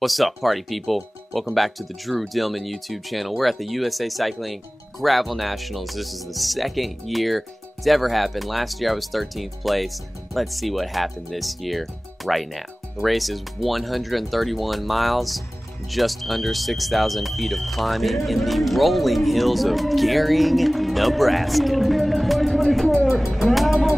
What's up, party people? Welcome back to the Drew Dillman YouTube channel. We're at the USA Cycling Gravel Nationals. This is the second year it's ever happened. Last year I was 13th place. Let's see what happened this year right now. The race is 131 miles, just under 6,000 feet of climbing in the rolling hills of Gering, Nebraska.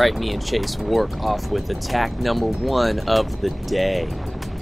Right, me and Chase Wark off with attack number one of the day.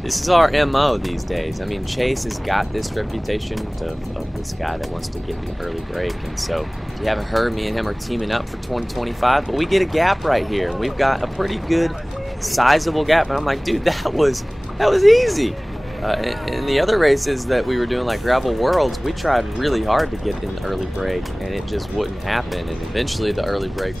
This is our MO these days. I mean, Chase has got this reputation of, of this guy that wants to get the early break. And so, if you haven't heard, me and him are teaming up for 2025, but we get a gap right here. We've got a pretty good, sizable gap. And I'm like, dude, that was that was easy. Uh, in, in the other races that we were doing, like Gravel Worlds, we tried really hard to get in the early break, and it just wouldn't happen. And eventually, the early break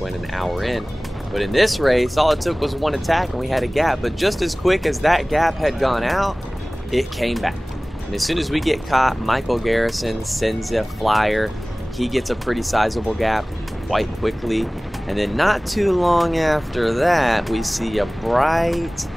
went an hour in. But in this race, all it took was one attack and we had a gap. But just as quick as that gap had gone out, it came back. And as soon as we get caught, Michael Garrison sends a flyer. He gets a pretty sizable gap quite quickly. And then not too long after that, we see a bright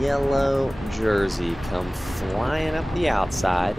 yellow jersey come flying up the outside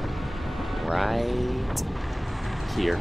right here.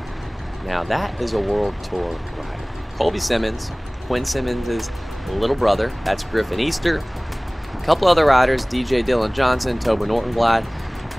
Now that is a World Tour rider. Colby Simmons, Quinn Simmons' little brother. That's Griffin Easter. A couple other riders, DJ Dylan Johnson, Tobin Ortenblad,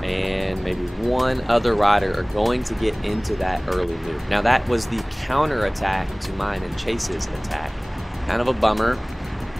and maybe one other rider are going to get into that early move. Now that was the counter attack to mine and Chase's attack. Kind of a bummer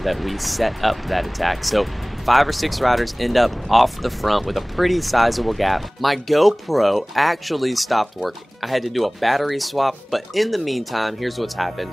that we set up that attack. So five or six riders end up off the front with a pretty sizable gap. My GoPro actually stopped working. I had to do a battery swap, but in the meantime, here's what's happened.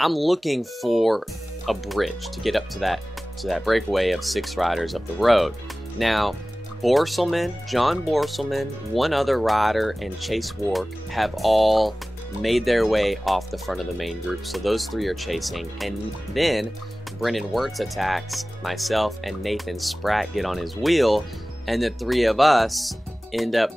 I'm looking for a bridge to get up to that to that breakaway of six riders up the road. Now, Borstelmann, John Borstelmann, one other rider, and Chase Wark have all made their way off the front of the main group. So those three are chasing. And then Brennan Wertz attacks, myself and Nathan Spratt get on his wheel, and the three of us end up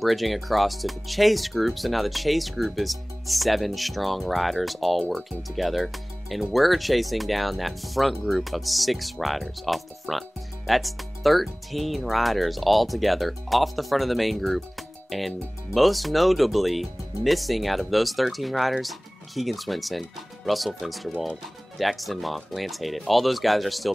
bridging across to the chase group. So now the chase group is seven strong riders all working together. And we're chasing down that front group of six riders off the front. That's 13 riders all together off the front of the main group. And most notably, missing out of those 13 riders, Keegan Swenson, Russell Finsterwald, Daxton Mock, Lance Haidet. All those guys are still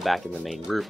back in the main group.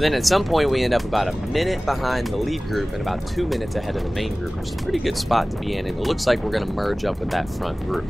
Then at some point we end up about a minute behind the lead group and about two minutes ahead of the main group, which is a pretty good spot to be in. And it looks like we're going to merge up with that front group.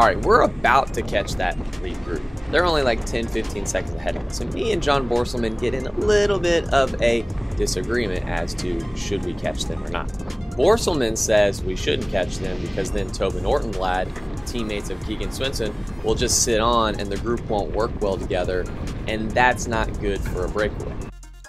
All right, we're about to catch that lead group. They're only like 10, 15 seconds ahead of us. So me and John Borstelmann get in a little bit of a disagreement as to should we catch them or not. Borstelmann says we shouldn't catch them because then Tobin Orton Ortenblad, teammates of Keegan Swenson, will just sit on and the group won't work well together, and that's not good for a breakaway.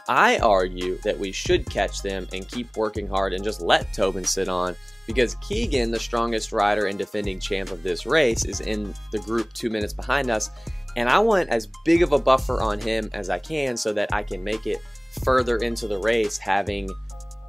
I argue that we should catch them and keep working hard and just let Tobin sit on because Keegan, the strongest rider and defending champ of this race, is in the group two minutes behind us. And I want as big of a buffer on him as I can so that I can make it further into the race having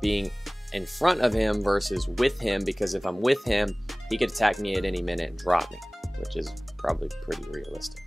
being in front of him versus with him because if I'm with him, he could attack me at any minute and drop me, which is probably pretty realistic.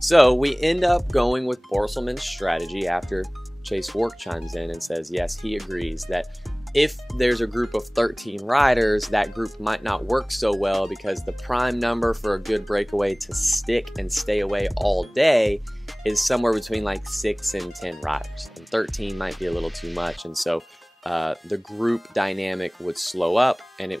So we end up going with Borstelmann's strategy after Chase Wark chimes in and says, yes, he agrees that if there's a group of 13 riders, that group might not work so well because the prime number for a good breakaway to stick and stay away all day is somewhere between like 6 and 10 riders. And 13 might be a little too much. And so uh, the group dynamic would slow up and it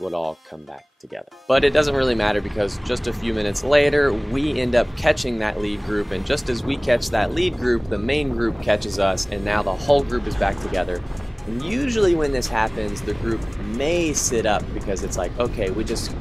would all come back together. But it doesn't really matter because just a few minutes later, we end up catching that lead group. And just as we catch that lead group, the main group catches us, and now the whole group is back together. And usually, when this happens, the group may sit up because it's like, okay, we just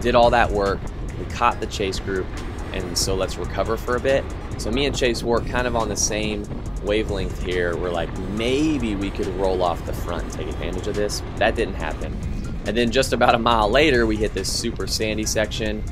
did all that work, we caught the chase group, and so let's recover for a bit. So me and Chase were kind of on the same wavelength here. We're like, maybe we could roll off the front and take advantage of this. That didn't happen. And then just about a mile later, we hit this super sandy section.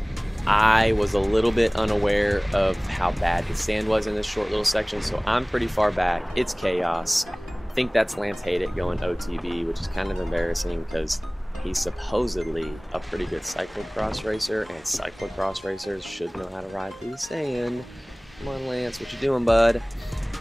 I was a little bit unaware of how bad the sand was in this short little section, so I'm pretty far back. It's chaos. Think that's Lance Haidet going OTB, which is kind of embarrassing because he's supposedly a pretty good cyclocross racer, and cyclocross racers should know how to ride through the sand. Come on, Lance, what you doing, bud?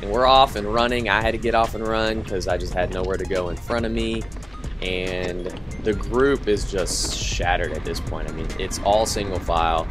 And we're off and running. I had to get off and run because I just had nowhere to go in front of me and the group is just shattered at this point. I mean, it's all single file.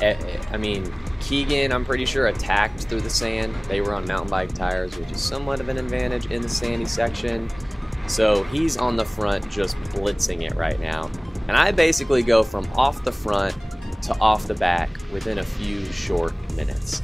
Eh, eh, I mean, Keegan, I'm pretty sure, attacked through the sand. They were on mountain bike tires, which is somewhat of an advantage in the sandy section. So he's on the front just blitzing it right now. And I basically go from off the front to off the back within a few short minutes.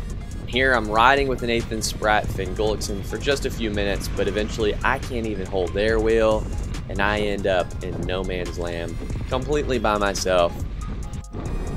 Here I'm riding with Nathan Spratt, Finn Gullickson for just a few minutes, but eventually I can't even hold their wheel and I end up in no man's land completely by myself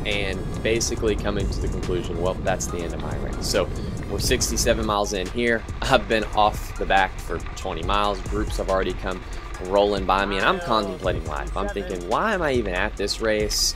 and basically coming to the conclusion, well, that's the end of my race. So we're 67 miles in here. I've been off the back for 20 miles. Groups have already come rolling by me, and I'm contemplating life. I'm thinking, why am I even at this race?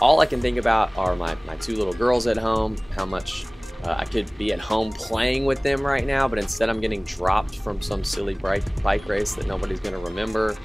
All I can think about are my, my two little girls at home, how much uh, I could be at home playing with them right now, but instead I'm getting dropped from some silly bike, bike race that nobody's going to remember.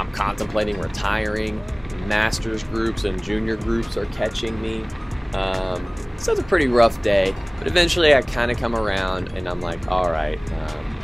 I'm contemplating retiring. Masters groups and junior groups are catching me. Um, so it's a pretty rough day, but eventually I kind of come around and I'm like, all right, um,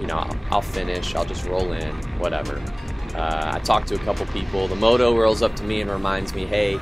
you know, I'll, I'll, finish. I'll just roll in, whatever. Uh, I talked to a couple people. The moto rolls up to me and reminds me, hey,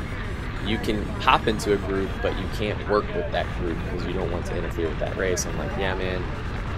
you can hop into a group, but you can't work with that group because you don't want to interfere with that race. I'm like, yeah, man,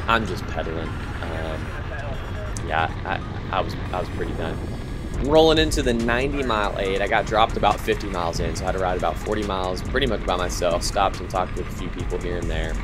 I'm just pedaling. Um, yeah, I, I, was I was pretty done. I'm rolling into the 90 mile aid. I got dropped about 50 miles in, so I had to ride about 40 miles pretty much by myself. Stopped and talked with a few people here and there.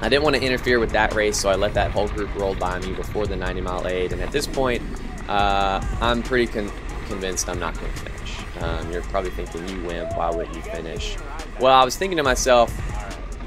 I didn't want to interfere with that race, so I let that whole group roll by me before the 90 mile aid. And at this point, uh, I'm pretty con convinced I'm not going to finish. Um, you're probably thinking, you wimp, why wouldn't you finish? Well, I was thinking to myself,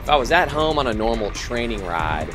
if I was at home on a normal training ride,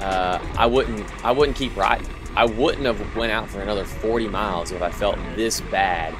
uh, I wouldn't I wouldn't keep riding. I wouldn't have went out for another 40 miles if I felt this bad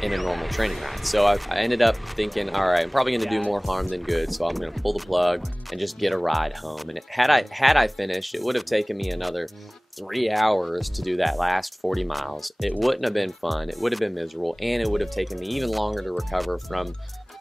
in a normal training ride. So I, I ended up thinking, all right, I'm probably going to do more harm than good. So I'm going to pull the plug and just get a ride home. And had I had I finished, it would have taken me another three hours to do that last 40 miles. It wouldn't have been fun. It would have been miserable, and it would have taken me even longer to recover from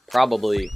probably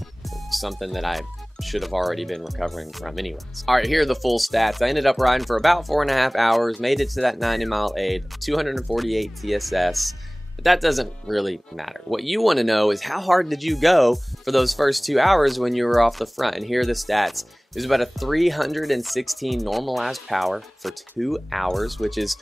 something that I should have already been recovering from anyways. All right, here are the full stats. I ended up riding for about four and a half hours, made it to that 90 mile aid, 248 TSS, but that doesn't really matter. What you want to know is how hard did you go for those first two hours when you were off the front? And here are the stats. It was about a 316 normalized power for two hours, which is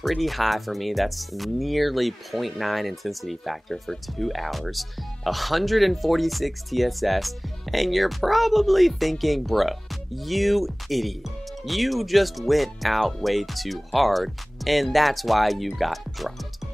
pretty high for me. That's nearly 0.9 intensity factor for two hours. 146 TSS, and you're probably thinking, bro, you idiot. You just went out way too hard, and that's why you got dropped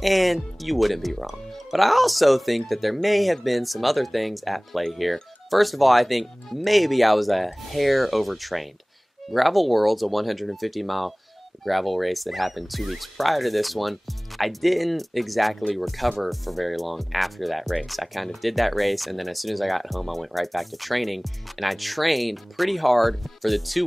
and you wouldn't be wrong. But I also think that there may have been some other things at play here. First of all, I think maybe I was a hair overtrained. Gravel Worlds, a 150 mile gravel race that happened two weeks prior to this one, I didn't exactly recover for very long after that race. I kind of did that race, and then as soon as I got home, I went right back to training. And I trained pretty hard for the two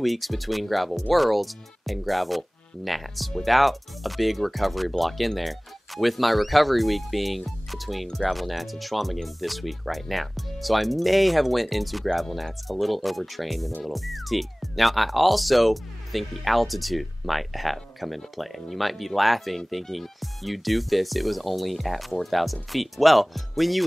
weeks between Gravel Worlds and Gravel Nats without a big recovery block in there, with my recovery week being between Gravel Nats and Chequamegon this week right now. So I may have went into Gravel Nats a little overtrained and a little fatigued. Now I also think the altitude might have come into play. And you might be laughing thinking you doofus, it was only at 4,000 feet. Well, when you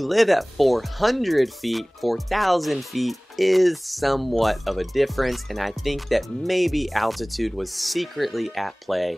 live at 400 feet, 4,000 feet is somewhat of a difference. And I think that maybe altitude was secretly at play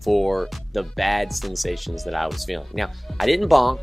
for the bad sensations that I was feeling. Now, I didn't bonk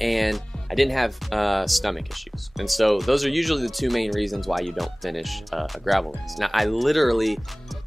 and I didn't have uh, stomach issues. And so those are usually the two main reasons why you don't finish uh, a gravel race. Now, I literally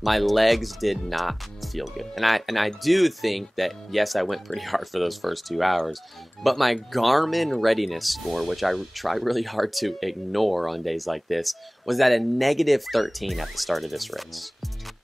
my legs did not feel good. And I and I do think that yes, I went pretty hard for those first 2 hours, but my Garmin readiness score, which I try really hard to ignore on days like this, was at a negative 13 at the start of this race.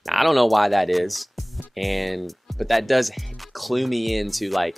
Now, I don't know why that is, and but that does clue me into like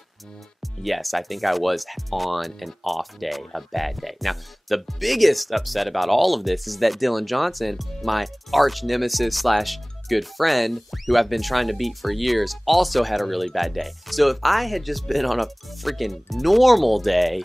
yes, I think I was on an off day, a bad day. Now, the biggest upset about all of this is that Dylan Johnson, my arch nemesis slash good friend who I've been trying to beat for years, also had a really bad day. So if I had just been on a freaking normal day,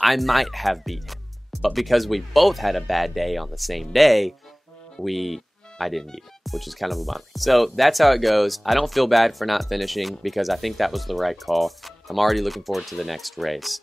I might have beat him. But because we both had a bad day on the same day, we I didn't him, which is kind of a bummer. So that's how it goes. I don't feel bad for not finishing because I think that was the right call. I'm already looking forward to the next race.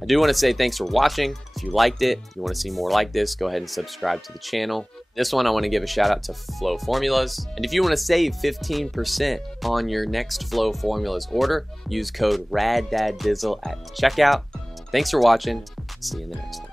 I do want to say thanks for watching. If you liked it, you want to see more like this, go ahead and subscribe to the channel. This one, I want to give a shout out to Flow Formulas. And if you want to save 15% on your next Flow Formulas order, use code RADDADDIZZLE at checkout. Thanks for watching. See you in the next one.